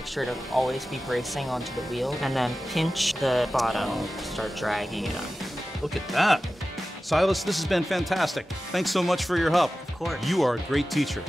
Make sure to always be bracing onto the wheel and then pinch the bottom, start dragging it up. Look at that. Silas, this has been fantastic. Thanks so much for your help. Of course. You are a great teacher.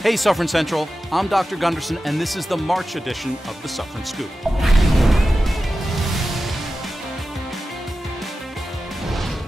Hey, Suffern Central. I'm Dr. Gunderson, and this is the March edition of the Suffern Scoop.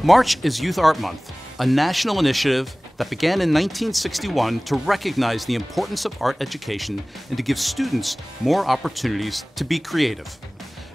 March is Youth Art Month, a national initiative that began in 1961 to recognize the importance of art education and to give students more opportunities to be creative.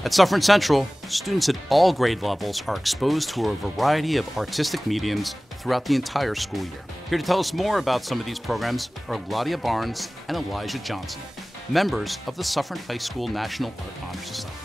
At Suffern Central, students at all grade levels are exposed to a variety of artistic mediums throughout the entire school year. Here to tell us more about some of these programs are Lottia Barnes and Elijah Johnson, members of the Suffern High School National Art Honor Society.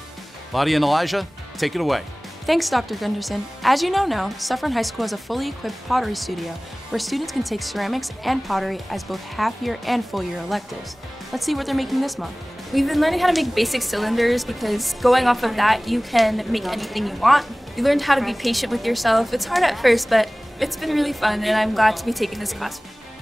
Lottia and Elijah, take it away. Thanks, Dr. Gunderson. As you know now, Suffern High School has a fully equipped pottery studio where students can take ceramics and pottery as both half-year and full-year electives. Let's see what they're making this month. We've been learning how to make basic cylinders because going off of that, you can make anything you want. You learned how to be patient with yourself. It's hard at first, but it's been really fun, and I'm glad to be taking this class.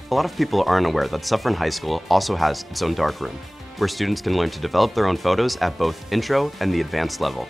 A lot of people aren't aware that Suffern High School also has its own darkroom, where students can learn to develop their own photos at both intro and the advanced level.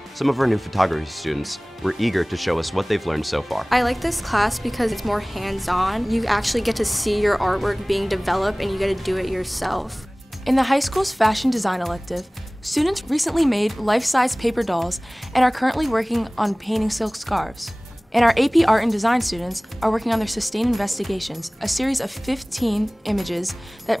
Some of our new photography students were eager to show us what they've learned so far. I like this class because it's more hands-on. You actually get to see your artwork being developed and you get to do it yourself. In the high school's fashion design elective, students recently made life-size paper dolls and are currently working on painting silk scarves. And our AP Art and Design students are working on their Sustained Investigations, a series of 15 images that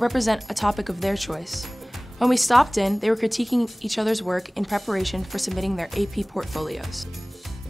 represent a topic of their choice. When we stopped in, they were critiquing each other's work in preparation for submitting their AP portfolios.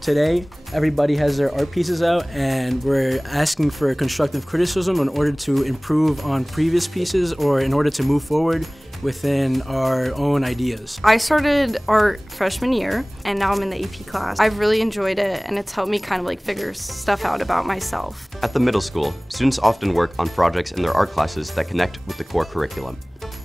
Today, everybody has their art pieces out and we're asking for constructive criticism in order to improve on previous pieces or in order to move forward within our own ideas. I started art freshman year and now I'm in the AP class. I've really enjoyed it and it's helped me kind of like figure stuff out about myself. At the middle school, students often work on projects in their art classes that connect with the core curriculum.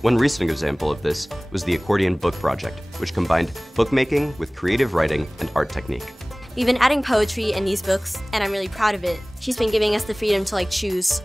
One recent example of this was the Accordion Book Project, which combined bookmaking with creative writing and art technique. We've been adding poetry in these books, and I'm really proud of it. She's been giving us the freedom to like choose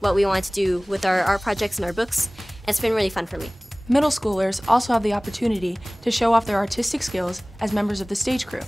what we want to do with our art projects and our books, and it's been really fun for me. Middle schoolers also have the opportunity to show off their artistic skills as members of the stage crew.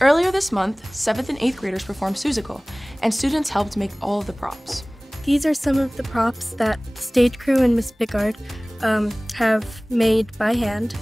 Earlier this month, 7th and 8th graders performed Seussical, and students helped make all of the props. These are some of the props that stage crew and Miss Bickard um, have made by hand.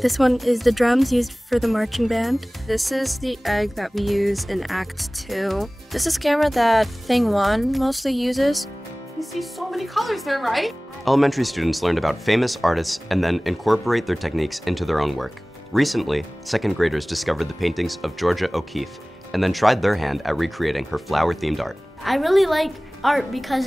This one is the drums used for the marching band. This is the egg that we use in Act 2. This is camera that Thing 1 mostly uses. You see so many colors there, right? Elementary students learned about famous artists and then incorporate their techniques into their own work. Recently, second graders discovered the paintings of Georgia O'Keeffe and then tried their hand at recreating her flower-themed art. I really like art because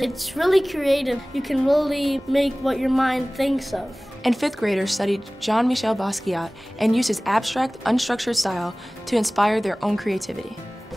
it's really creative. You can really make what your mind thinks of. And fifth graders studied Jean-Michel Basquiat and used his abstract, unstructured style to inspire their own creativity.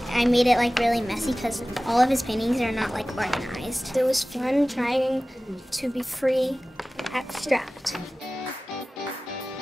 I made it like really messy because all of his paintings are not like organized. It was fun trying to be free, abstract.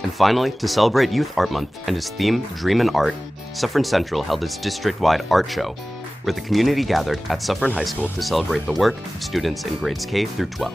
And finally, to celebrate Youth Art Month and its theme, Dream and Art, Suffern Central held its district-wide art show, where the community gathered at Suffern High School to celebrate the work of students in grades K through 12.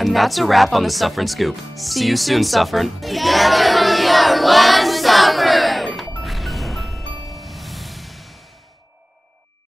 And that's a wrap on the Suffern Scoop. See you soon, Suffern.